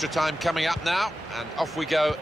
Extra time coming up now, and off we go.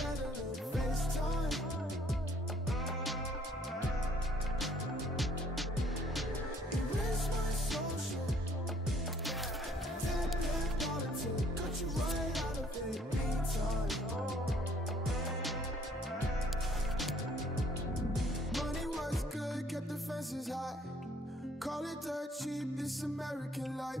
dirt cheap, this American life.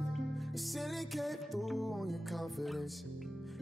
Ceiling came through on your confidence.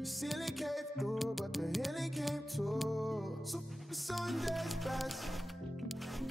Ceiling came through, but the healing came too. So the Sunday's best.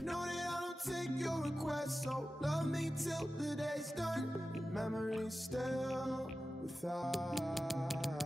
Know that I don't take your requests, so love me till the day's done. Memories still without.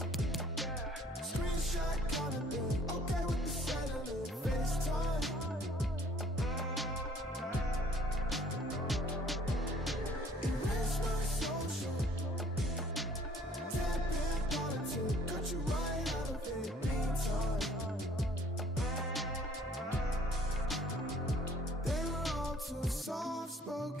Okay.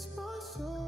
is my soul.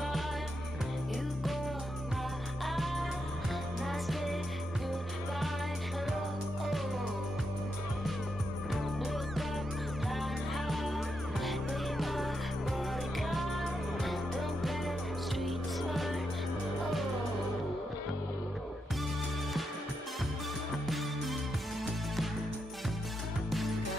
goodbye.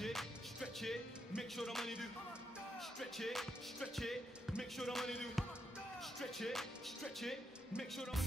Stretch it, stretch it, make sure the money do. Stretch it, stretch it, make sure the money do. Stretch it, stretch it, make sure the money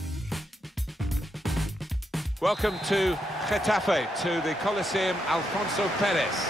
Welcome to Getafe, to the Coliseum Alfonso Perez.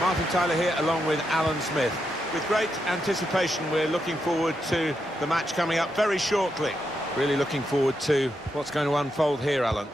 Martin Tyler here along with Alan Smith. With great anticipation, we're looking forward to the match coming up very shortly. Really looking forward to what's going to unfold here, Alan.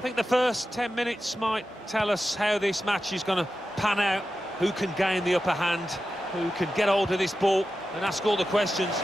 I think the first 10 minutes might tell us how this match is going to pan out, who can gain the upper hand, who can get hold of this ball and ask all the questions.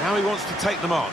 Now he wants to take them on.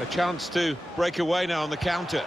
A chance to break away now on the counter.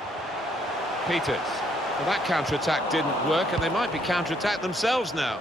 Peters. Well, that counter-attack didn't work, and they might be counter-attacked themselves now.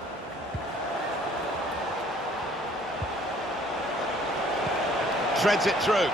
Threads it through.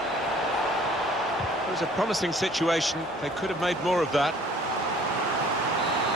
Was a promising situation. They could have made more of that.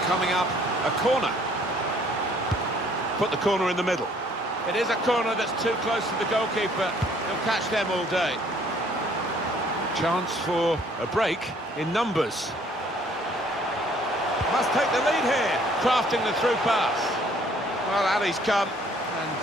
Coming up, a corner. Put the corner in the middle. It is a corner that's too close to the goalkeeper. He'll catch them all day. Chance for a break in numbers. Must take the lead here, crafting the through pass. Well, Ali's come and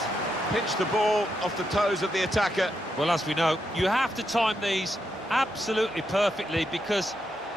pinched the ball off the toes of the attacker. Well, as we know, you have to time these absolutely perfectly because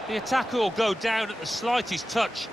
the attacker will go down at the slightest touch.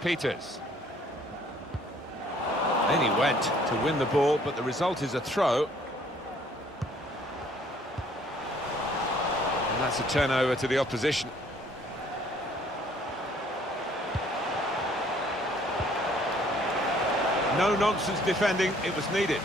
Peters. Then he went to win the ball, but the result is a throw. And that's a turnover to the opposition. No nonsense defending, it was needed.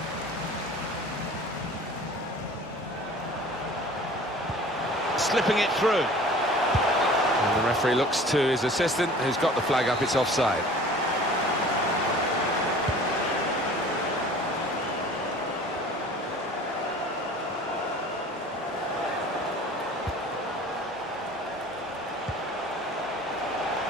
Slipping it through. And the referee looks to his assistant, who's got the flag up, it's offside.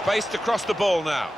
Spaced across the ball now.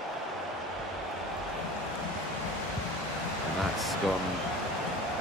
And that's gone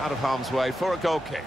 out of harm's way for a goal kick.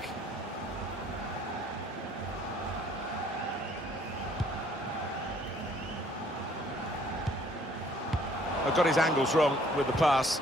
Got his angles wrong with the pass.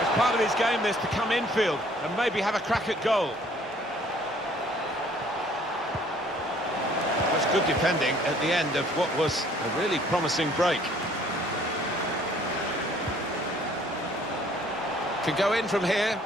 It's part of his game this to come infield and maybe have a crack at goal. That's good defending at the end of what was a really promising break. Can go in from here.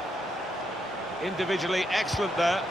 Individually excellent there.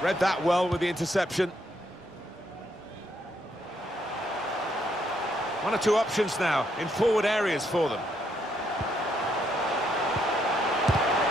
Read that well with the interception. One or two options now in forward areas for them.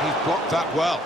He's blocked that well.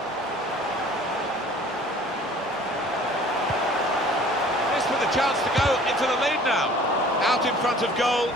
This with a chance to go into the lead now. Out in front of goal.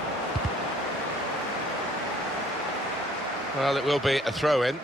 Well, it will be a throw-in.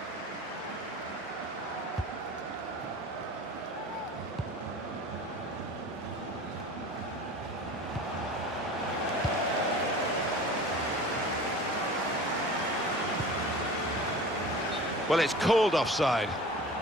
Well, it's called offside.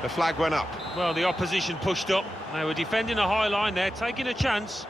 The flag went up. Well, the opposition pushed up. They were defending a high line there, taking a chance.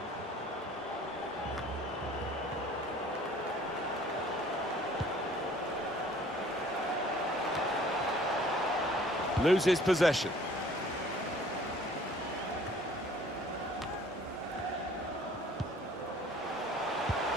Loses possession.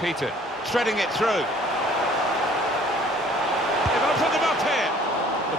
Peter treading it through.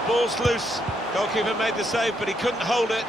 Ball's loose. Goalkeeper made the save, but he couldn't hold it.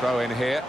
Throw in here.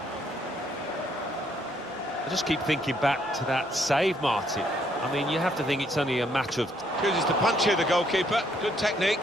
I just keep thinking back to that save, Martin. I mean, you have to think it's only a matter of... Chooses to punch here, the goalkeeper. Good technique.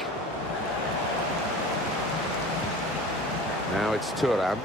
Now it's Turan.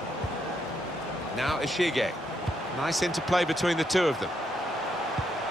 Now Ishige. Nice interplay between the two of them.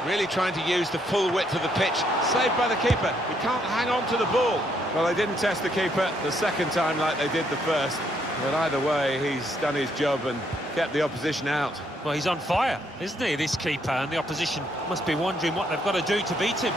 Really trying to use the full width of the pitch. Saved by the keeper. He can't hang on to the ball. Well, they didn't test the keeper the second time like they did the first. But either way, he's done his job and kept the opposition out. Well, he's on fire, isn't he, this keeper? And the opposition must be wondering what they've got to do to beat him.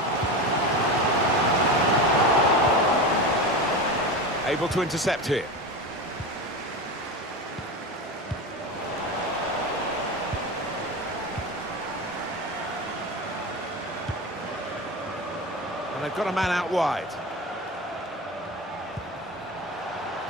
Able to intercept here. And they've got a man out wide.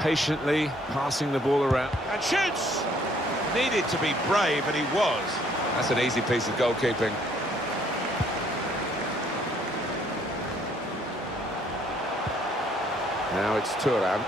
Patiently passing the ball around. And shoots! Needed to be brave, and he was. That's an easy piece of goalkeeping. Now it's Turan.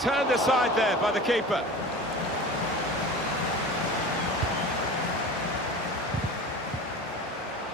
Turned aside there by the keeper.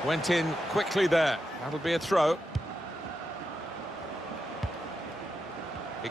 Went in quickly there. That'll be a throw.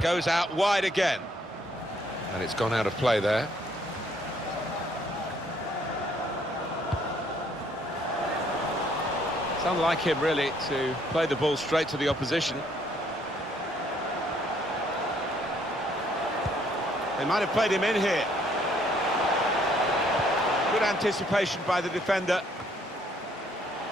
Goes out wide again. And it's gone out of play there. It's unlike him, really, to play the ball straight to the opposition. They might have played him in here. Good anticipation by the defender.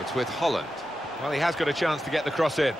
It's with Holland. Well, he has got a chance to get the cross in.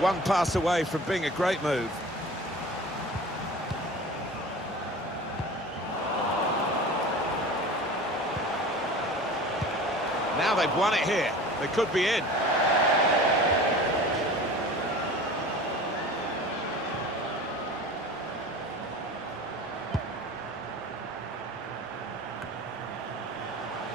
One pass away from being a great move. Now they've won it here. They could be in.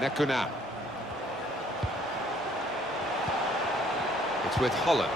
Nekuna. With Holland.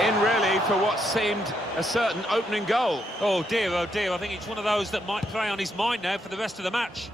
In really for what seemed a certain opening goal. Oh dear, oh dear, I think it's one of those that might play on his mind now for the rest of the match.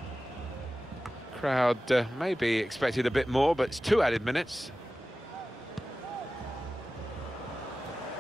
Crowd uh, maybe expected a bit more, but it's two added minutes.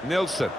Nilsson.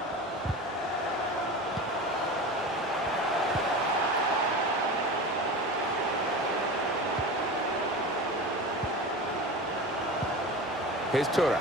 Here's Tura.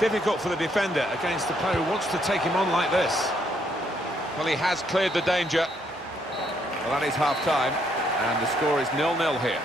Difficult for the defender against the player who wants to take him on like this. Well, he has cleared the danger. Well, that is half-time, and the score is nil-nil here.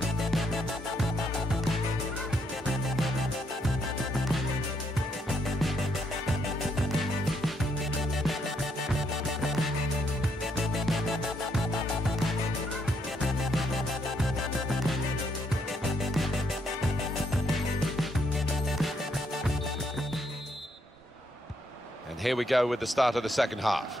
Here we go with the start of the second half.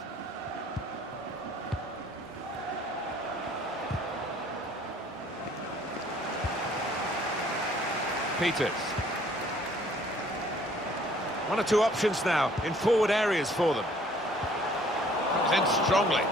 Peters. One or two options now in forward areas for them. Comes in strongly.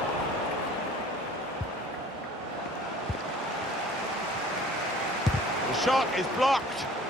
The shot is blocked.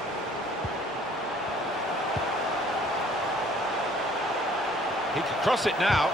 He can cross it now.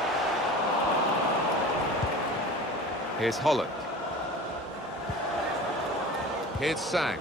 Here's Holland. Here's Sang.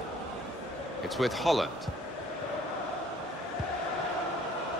It's with Holland.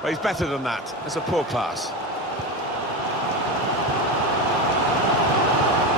But he's better than that. It's a poor pass.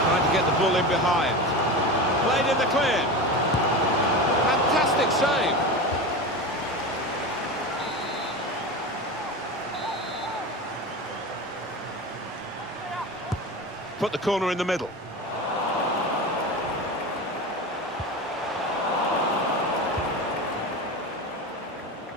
Trying to get the ball in behind. Played in the clear. Fantastic save. Put the corner in the middle.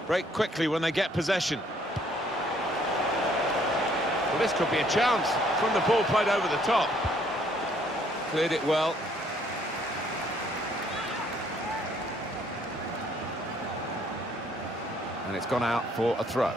Break quickly when they get possession. Well, this could be a chance from the ball played over the top. Cleared it well. And it's gone out for a throw.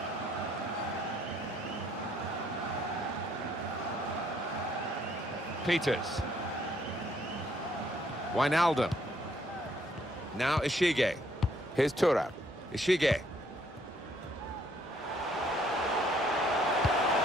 Peters. Wijnaldum. Now Ishige. Here's Tura. Ishige.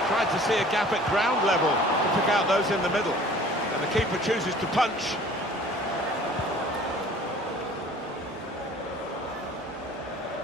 Tried to see a gap at ground level to pick out those in the middle. And the keeper chooses to punch.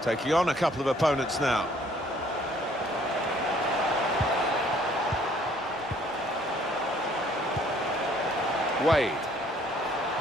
Taking on a couple of opponents now. Wade.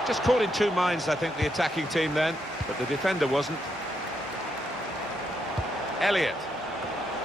Just caught in two minds, I think, the attacking team then, but the defender wasn't. Elliott.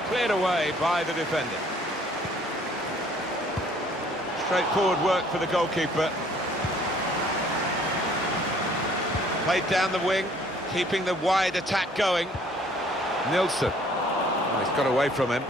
Cleared away by the defender. Straightforward work for the goalkeeper. Played down the wing, keeping the wide attack going. Nilsson. Oh, he's got away from him.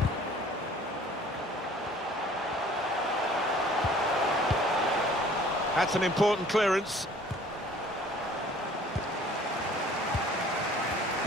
That's an important clearance.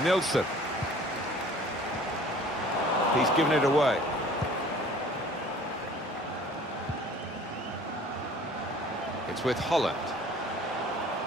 Nilsson. He's given it away. It's with Holland.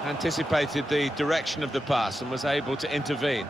Anticipated the direction of the pass and was able to intervene.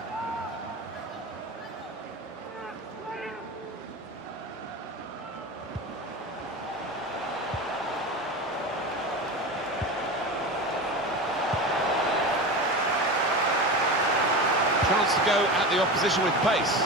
To go at the opposition with pace.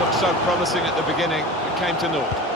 Looked so promising at the beginning, it came to naught.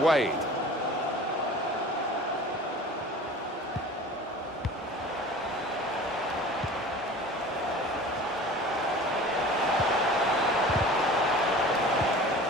Wade.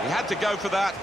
He had to go for that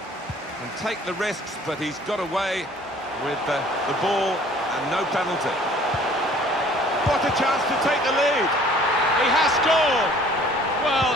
and take the risks, but he's got away with the, the ball and no penalty. What a chance to take the lead. He has scored. Well,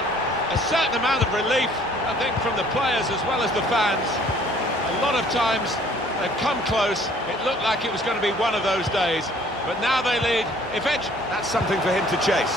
a certain amount of relief, I think, from the players as well as the fans. A lot of times they come close. It looked like it was going to be one of those days. But now they lead. Eventually, that's something for him to chase.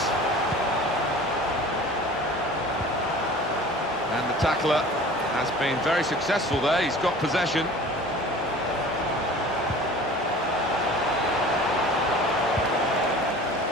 And the tackler has been very successful there. He's got possession.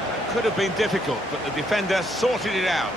That Could have been difficult, but the defender sorted it out.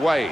Wade.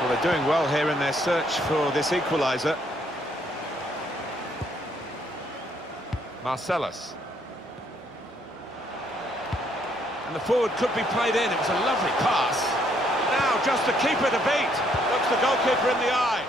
Well, they're doing well here in their search for this equaliser. Marcellus. And the forward could be played in. It was a lovely pass. Now, just the keeper to beat. Looks the goalkeeper in the eye.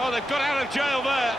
Oh, they've got out of jail there.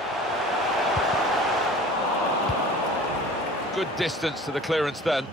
Good distance to the clearance then.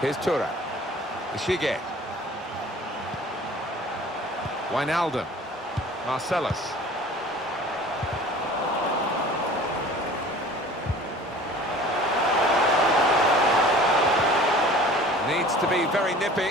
Here's Tura. Ishige. Wijnaldum. Marcellus. Needs to be very nippy.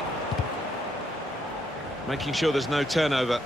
Making sure there's no turnover.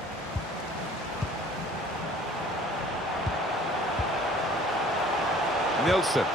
Nilsson.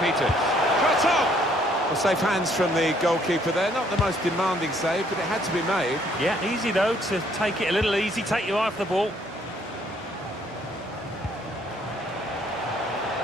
Peters. Cut off! Well, safe hands from the goalkeeper there. Not the most demanding save, but it had to be made. Yeah, easy though to take it a little easy, take your eye off the ball.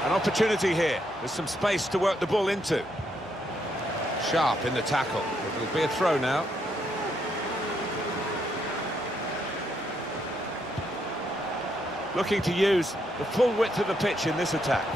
An opportunity here. There's some space to work the ball into. Sharp in the tackle. It'll be a throw now. Looking to use the full width of the pitch in this attack.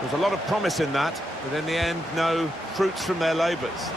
There's a lot of promise in that, but in the end, no fruits from their labours.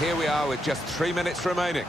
Here we are with just three minutes remaining.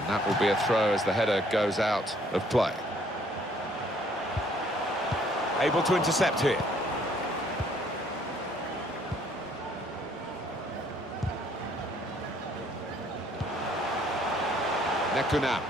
And that will be a throw as the header goes out of play. Able to intercept here. Nekuna.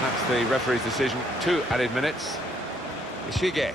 That's the referee's decision. Two added minutes. Ishige.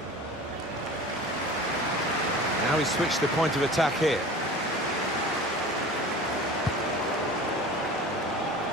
Now he's switched the point of attack here.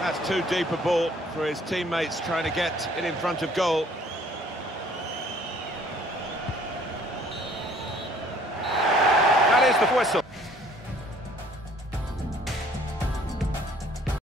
That's too deep a ball for his teammates trying to get it in front of goal.